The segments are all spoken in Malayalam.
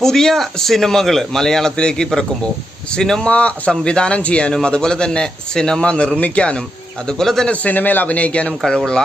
പുതിയ സിനിമകൾ മലയാളത്തിലേക്ക് പിറക്കുമ്പോൾ സിനിമ സംവിധാനം ചെയ്യാനും അതുപോലെ തന്നെ സിനിമ നിർമ്മിക്കാനും അതുപോലെ തന്നെ സിനിമയിൽ അഭിനയിക്കാനും കഴിവുള്ള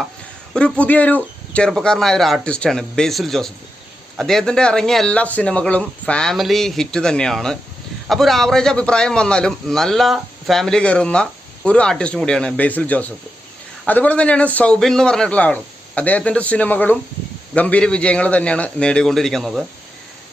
ഒരു പുതിയൊരു ചെറുപ്പക്കാരനായ ഒരു ആർട്ടിസ്റ്റാണ് ബേസിൽ ജോസഫ്. അദ്ദേഹത്തിന്റെ ഇറങ്ങിയ എല്ലാ സിനിമകളും ഫാമിലി ഹിറ്റ് തന്നെയാണ്. അപ്പോൾ ഒരു ആവറേജ് അഭിപ്രായം വന്നാലും നല്ല ഫാമിലി കയറുന്ന ഒരു ആർട്ടിസ്റ്റും കൂടിയാണ് ബേസിൽ ജോസഫ്. അതുപോലെ തന്നെയാണ് സൗബിൻ എന്ന് പറഞ്ഞിട്ടുള്ള ആളും. അദ്ദേഹത്തിന്റെ സിനിമകളും ഗംഭീര വിജയങ്ങൾ തന്നെയാണ് നേടിക്കൊണ്ടിരിക്കുന്നത്.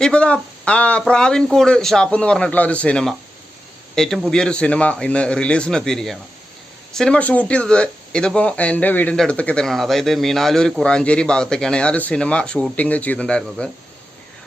ഇപ്പോൾ പ്രാവിൻകൂട് ഷാപ്പ് എന്ന് പറഞ്ഞിട്ടുള്ള ഒരു സിനിമ. ഏറ്റവും പുതിയൊരു സിനിമ ഇന്ന് റിലീസിനെത്തിയിരിക്കുകയാണ്. സിനിമ ഷൂട്ട് ചെയ്തത് ഇതിപ്പോൾ എന്റെ വീടിന്റെ അടുത്തൊക്കെ തന്നെയാണ്. അതായത് മീനാലൂർ കുറാഞ്ചേരി ഭാഗത്തൊക്കെയാണ് ആ ഒരു സിനിമ ഷൂട്ടിംഗ് ചെയ്തിട്ടുണ്ടായിരുന്നത്.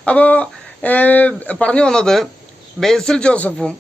അപ്പോൾ പറഞ്ഞു വന്നത് ബേസിൽ ജോസഫും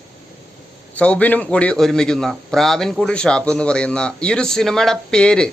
സൗബിനും കൂടി ഒരുമിക്കുന്ന പ്രാവിൻകൂട് ഷാപ്പ് എന്ന് പറയുന്ന ഈ ഒരു സിനിമയുടെ പേര്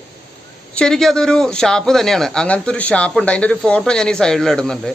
ശരിക്കും അതൊരു ഷാപ്പ് തന്നെയാണ്. അങ്ങനത്തെ ഒരു ഷാപ്പ് ഉണ്ട് അതിന്റെ ഒരു ഫോട്ടോ ഞാൻ ഈ സൈഡിൽ ഇടുന്നുണ്ട്.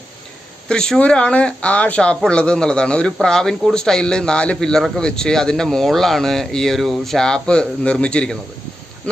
തൃശ്ശൂരാണ് ആ ഷാപ്പ് ഉള്ളത് എന്നുള്ളതാണ്. ഒരു പ്രാവിൻകൂട് സ്റ്റൈലിൽ നാല് പില്ലറൊക്കെ വെച്ച് അതിന്റെ മുകളിലാണ് ഈ ഒരു ഷാപ്പ് നിർമ്മിച്ചിരിക്കുന്നത്.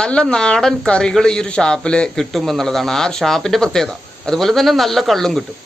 നല്ല നാടൻ കറികൾ ഈ ഒരു ഷാപ്പിൽ കിട്ടും എന്നുള്ളതാണ്. ആ ഷാപ്പിന്റെ പ്രത്യേകത. അതുപോലെ തന്നെ നല്ല കള്ളും കിട്ടും.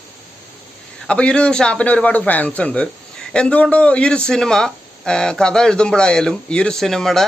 അപ്പോൾ ഈ ഒരു ഷാപ്പിന് ഒരുപാട് ഫാൻസ് ഉണ്ട്. എന്തുകൊണ്ടോ ഈ ഒരു സിനിമ കഥ എഴുതുമ്പോഴായാലും ഈ ഒരു സിനിമയുടെ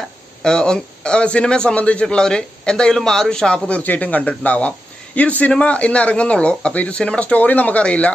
സിനിമയെ സംബന്ധിച്ചിട്ടുള്ളവർ എന്തായാലും ആ ഒരു ഷാപ്പ് തീർച്ചയായിട്ടും കണ്ടിട്ടുണ്ടാവാം. ഈ ഒരു സിനിമ ഇന്ന് ഇറങ്ങുന്നുള്ളൂ. അപ്പോൾ ഈ ഒരു സിനിമയുടെ സ്റ്റോറി നമുക്കറിയില്ല.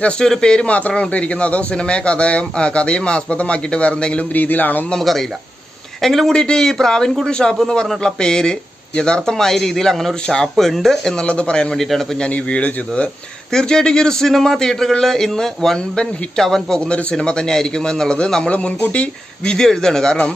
ജസ്റ്റ് ഒരു പേര് മാത്രമാണ് ഇട്ടിരിക്കുന്നത്. അതോ സിനിമയെ കഥയും കഥയും ആസ്പദമാക്കിയിട്ട് വേറെ എന്തെങ്കിലും രീതിയിലാണോ എന്ന് നമുക്കറിയില്ല. എങ്കിലും കൂടിയിട്ട് ഈ പ്രാവിൻകുടി ഷാപ്പ് എന്ന് പറഞ്ഞിട്ടുള്ള പേര് യഥാർത്ഥമായ രീതിയിൽ അങ്ങനെ ഒരു ഷാപ്പ് ഉണ്ട് എന്നുള്ളത് പറയാൻ വേണ്ടിയിട്ടാണ് ഇപ്പോൾ ഞാൻ ഈ വീഡിയോ ചെയ്തത്. തീർച്ചയായിട്ടും ഈ ഒരു സിനിമ തിയേറ്ററുകളിൽ ഇന്ന് വൺബൻ ഹിറ്റ് ആവാൻ പോകുന്ന ഒരു സിനിമ തന്നെ ആയിരിക്കും എന്നുള്ളത് നമ്മൾ മുൻകൂട്ടി വിധി എഴുതുകയാണ്. കാരണം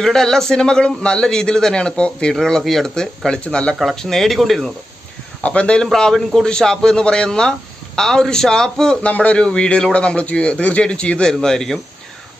ഇവരുടെ എല്ലാ സിനിമകളും നല്ല രീതിയിൽ തന്നെയാണ് ഇപ്പോൾ തിയേറ്ററുകളൊക്കെ ഈ അടുത്ത് കളിച്ച് നല്ല കളക്ഷൻ നേടിക്കൊണ്ടിരുന്നത്. അപ്പോൾ എന്തായാലും പ്രാവിൻകൂടി ഷാപ്പ് എന്ന് പറയുന്ന ആ ഒരു ഷാപ്പ് നമ്മുടെ ഒരു വീഡിയോയിലൂടെ നമ്മൾ ചെയ്യ- തീർച്ചയായിട്ടും ചെയ്തു തരുന്നതായിരിക്കും.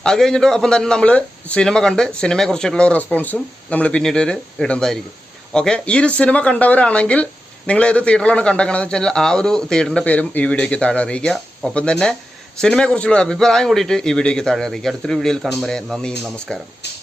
അത് കഴിഞ്ഞിട്ട് അപ്പം തന്നെ നമ്മൾ സിനിമ കണ്ട് സിനിമയെക്കുറിച്ചിട്ടുള്ള ഒരു റെസ്പോൺസും നമ്മൾ പിന്നീട് ഒരു ഇടുന്നതായിരിക്കും. ഓക്കെ? ഈ ഒരു സിനിമ കണ്ടവരാണെങ്കിൽ നിങ്ങൾ ഏത് തിയേറ്ററിലാണ് കണ്ടേക്കണമെന്ന് വെച്ചാൽ ആ ഒരു തിയേറ്ററിന്റെ പേരും ഈ വീഡിയോയ്ക്ക് താഴെ അറിയിക്കുക. ഒപ്പം തന്നെ സിനിമയെക്കുറിച്ചുള്ള അഭിപ്രായം കൂടിയിട്ട് ഈ വീഡിയോയ്ക്ക് താഴെ അറിയിക്കുക. അടുത്തൊരു വീഡിയോയിൽ കാണും വരെ നന്ദി നമസ്കാരം.